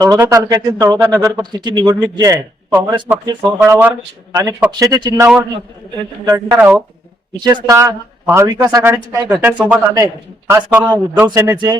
तळोदा तालुक्यातील तळोदा नगर निवडणूक जी आहे काँग्रेस पक्ष स्वबळावर आणि पक्षाच्या चिन्हावर लढणार आहोत. विशेषतः महाविकास आघाडीचे काही घटक सोबत आले खास करून उद्धव सेनेचे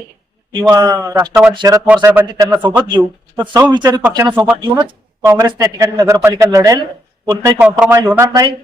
किंवा राष्ट्रवादी शरद पवार साहेबांचे त्यांना सोबत घेऊ. तर सौ विचारी पक्षांना सोबत घेऊनच काँग्रेस त्या ठिकाणी नगरपालिका लढेल. कोणताही कॉम्प्रोमाइज होणार नाही.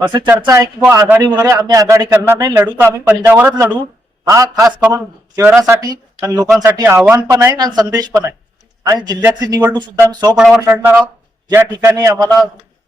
असं चर्चा आहे की बुवा आघाडी वगैरे आम्ही आघाडी करणार नाही लढू तर आम्ही पंजाबवरच लढू. हा खास करून शहरासाठी आणि लोकांसाठी आव्हान पण आहे आणि संदेश पण आहे. आणि जिल्ह्यातली निवडणूक सुद्धा आम्ही स्वबळावर लढणार आहोत. ज्या ठिकाणी आम्हाला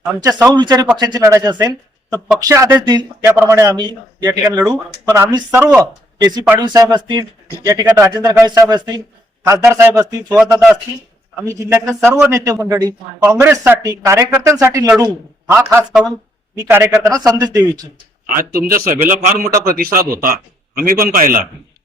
आमच्या सौ विचारी पक्षांची लढायची असेल तर पक्ष आदेश देईल त्याप्रमाणे आम्ही या ठिकाणी लढू. पण आम्ही सर्व के सी पाडवी साहेब असतील या ठिकाणी राजेंद्र गावित साहेब असतील खासदार साहेब असतील सुहासदादा असतील आम्ही जिल्ह्यातले सर्व नेते मंडळी काँग्रेससाठी कार्यकर्त्यांसाठी लढू. हा खास करून मी कार्यकर्त्यांना संदेश देऊ इच्छितो. आज तुमच्या सभेला फार मोठा प्रतिसाद होता. आम्ही पण पाहिला.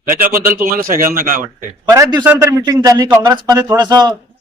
त्याच्याबद्दल तुम्हाला सगळ्यांना काय वाटतंय? बऱ्याच दिवसानंतर मिटिंग झाली. काँग्रेसमध्ये थोडस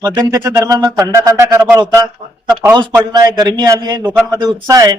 मध्यंतरीच्या दरम्यान थंडा थंडा कारभार होता. तर पाऊस पडलाय गरमी आली आहे लोकांमध्ये उत्साह आहे.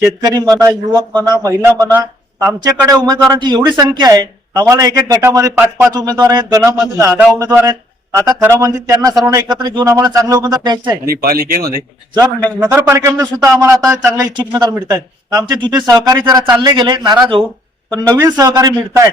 शेतकरी म्हणा युवक म्हणा महिला म्हणा आमच्याकडे उमेदवारांची एवढी संख्या आहे. आम्हाला एक एक गटामध्ये पाच पाच उमेदवार आहेत गणामध्ये दहा दहा उमेदवार आहेत. आता खरं म्हणजे त्यांना सर्वांना एकत्र घेऊन आम्हाला चांगले उमेदवार द्यायचे आहे आणि पालिकेमध्ये? जर नगरपालिकेमध्ये सुद्धा आम्हाला आता चांगले इच्छुक उमेदवार मिळत आहेत आमचे जुने सहकारी जरा चालले गेले नाराज होऊ. पण नवीन सहकारी मिळतायत.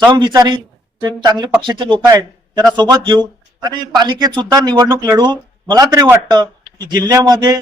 समविचारी चांगले पक्षाचे लोक आहेत त्यांना सोबत घेऊ आणि पालिकेत सुद्धा निवडणूक लढू. मला तरी वाटतं की जिल्ह्यामध्ये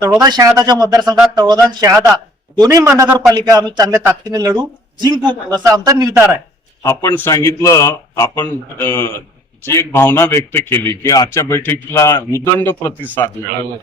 तळोदा शहादाच्या मतदारसंघात तळोदा शहादा दोन्ही महानगरपालिका आम्ही चांगल्या ताकदीने लढू. जिंकू असा आमचा निर्धार आहे. आपण सांगितलं आपण जी एक भावना व्यक्त केली की आजच्या बैठकीला उदंड प्रतिसाद मिळाला.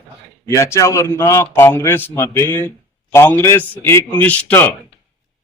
याच्यावरनं काँग्रेसमध्ये काँग्रेस एकनिष्ठ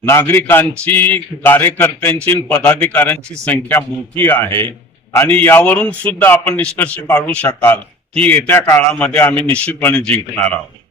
नागरिकांची कार्यकर्त्यांची पदाधिकाऱ्यांची संख्या मोठी आहे. आणि यावरून सुद्धा आपण निष्कर्ष काढू शकाल की येत्या काळामध्ये आम्ही निश्चितपणे जिंकणार आहोत.